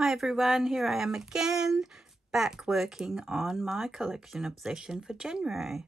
Hi everyone, here I am again, back working on my collection obsession for January.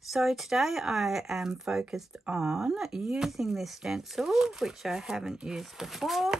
So today I am focused on using this stencil, which I haven't used before.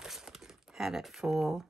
Had it for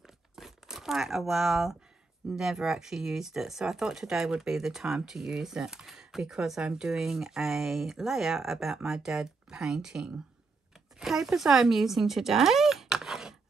quite a while, never actually used it. So I thought today would be the time to use it because I'm doing a layout about my dad painting. The papers I'm using today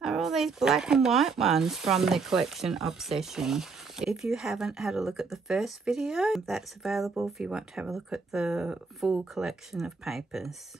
are all these black and white ones from the collection Obsession. If you haven't had a look at the first video, that's available if you want to have a look at the full collection of papers.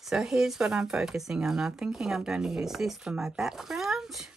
So here's what I'm focusing on. I'm thinking I'm going to use this for my background.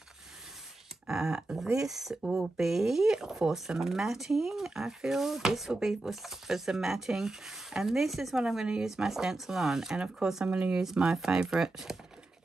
Uh, this will be for some matting, I feel. This will be for some matting. And this is what I'm going to use my stencil on. And of course, I'm going to use my favourite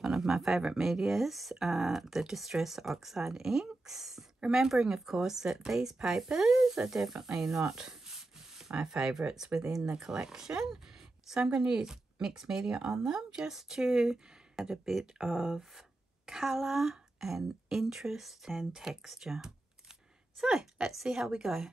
one of my favourite medias, uh, the Distress Oxide inks. Remembering, of course, that these papers are definitely not my favourites within the collection. So I'm going to use mixed media on them just to add a bit of colour and interest and texture. So let's see how we go.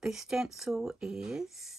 The stencil is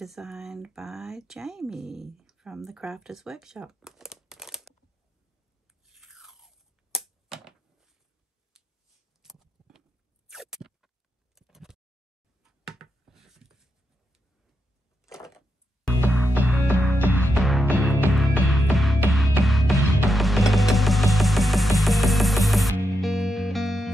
designed by Jamie from the Crafters Workshop.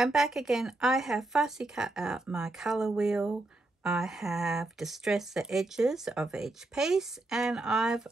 I'm back again. I have fussy cut out my colour wheel. I have distressed the edges of each piece and I've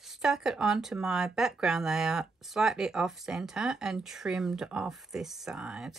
stuck it onto my background layout slightly off center and trimmed off this side.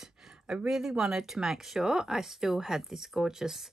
I really wanted to make sure I still had this gorgeous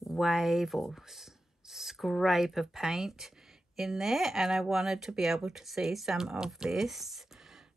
wave or scrape of paint in there and I wanted to be able to see some of this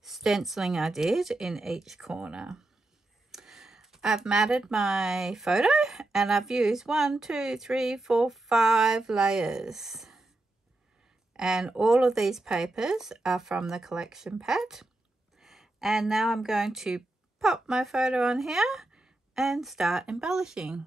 stenciling I did in each corner. I've matted my photo and I've used one, two, three, four, five layers. And all of these papers are from the collection pad. And now I'm going to pop my photo on here and start embellishing.